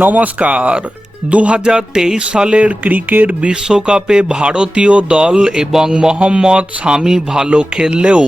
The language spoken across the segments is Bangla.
নমস্কার। দু হাজার তেইশ সালের ক্রিকেট বিশ্বকাপে ভারতীয় দল এবং মোহাম্মদ শামি ভালো খেললেও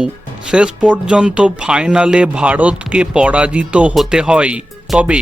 শেষ পর্যন্ত ফাইনালে ভারতকে পরাজিত হতে হয়। তবে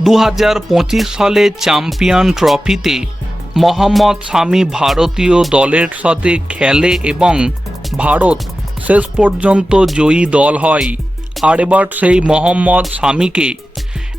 দু হাজার পঁচিশ সালে চ্যাম্পিয়ন ট্রফিতে মোহাম্মদ শামি ভারতীয় দলের সাথে খেলে এবং ভারত শেষ পর্যন্ত জয়ী দল হয়। আর এবার সেই মোহাম্মদ শামিকে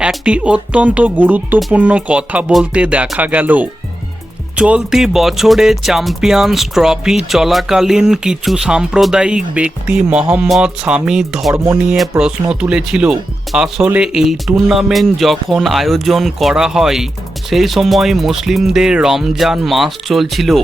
একটি অত্যন্ত গুরুত্বপূর্ণ কথা বলতে দেখা গেল। চলতি বছরে চ্যাম্পিয়ন্স ট্রফি চলাকালীন কিছু সাম্প্রদায়িক ব্যক্তি মোহাম্মদ স্বামীর ধর্ম নিয়ে প্রশ্ন তুলেছিল। আসলে এই টুর্নামেন্ট যখন আয়োজন করা হয়, সেই সময় মুসলিমদের রমজান মাস চলছিল।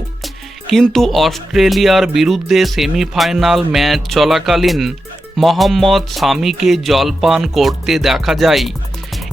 কিন্তু অস্ট্রেলিয়ার বিরুদ্ধে সেমিফাইনাল ম্যাচ চলাকালীন মোহাম্মদ স্বামীকে জলপান করতে দেখা যায়।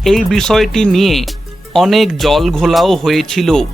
এই বিষয়টি নিয়ে অনেক জল ঘোলাও হয়েছিল।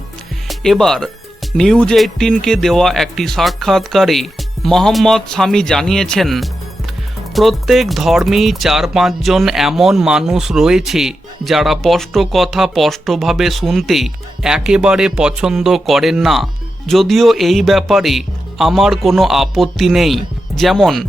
এবার নিউজ এইটিনকে দেওয়া একটি সাক্ষাৎকারে মোহাম্মদ শামি জানিয়েছেন, প্রত্যেক ধর্মেই চার পাঁচজন এমন মানুষ রয়েছে যারা স্পষ্ট কথা স্পষ্টভাবে শুনতে একেবারে পছন্দ করেন না। যদিও এই ব্যাপারে আমার কোনো আপত্তি নেই। যেমন,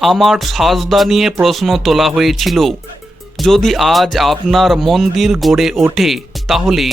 আমার সাজদা নিয়ে প্রশ্ন তোলা হয়েছিল যদি আজ আপনার মন্দির গড়ে ওঠে, তাহলে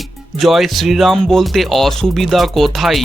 জয় শ্রীরাম বলতে অসুবিধা কোথায়?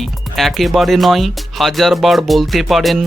একেবারে নয়, হাজারবার বলতে পারেন।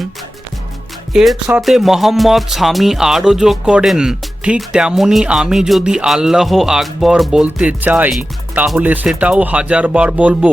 এর সাথে মোহাম্মদ স্বামী আরও যোগ করেন, ঠিক তেমনি আমি যদি আল্লাহ আকবর বলতে চাই, তাহলে সেটাও হাজারবার বলব।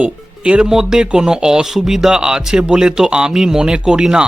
এর মধ্যে কোনো অসুবিধা আছে বলে তো আমি মনে করি না।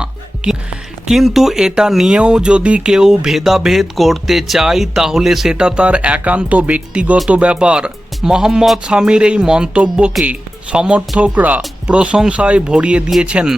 কিন্তু এটা নিয়েও যদি কেউ ভেদাভেদ করতে চায়, তাহলে সেটা তার একান্ত ব্যক্তিগত ব্যাপার। মোহাম্মদ স্বামীর এই মন্তব্যকে সমর্থকরা প্রশংসায় ভরিয়ে দিয়েছেন।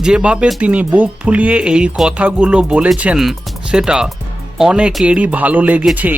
যেভাবে তিনি বুক ফুলিয়ে এই কথাগুলো বলেছেন, সেটা অনেকেরই ভালো লেগেছে।